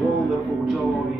wonderful joy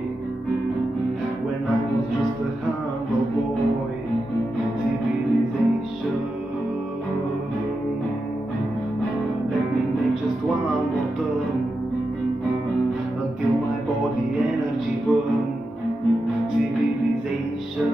when I was just a humble boy. Civilization. Let me make just one more turn until my body energy burn. Civilization.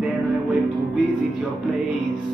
Then I went to visit your place,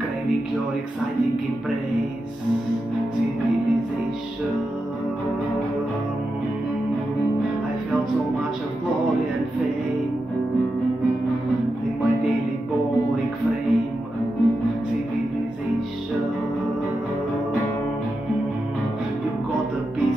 craving your exciting embrace.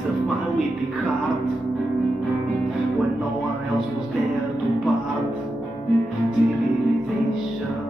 Of my weeping heart when no one else was there to part. Civilization.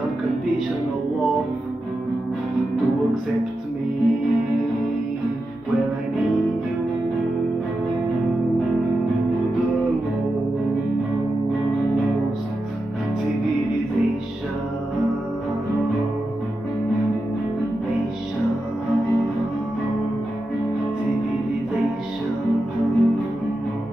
Unconditional love to accept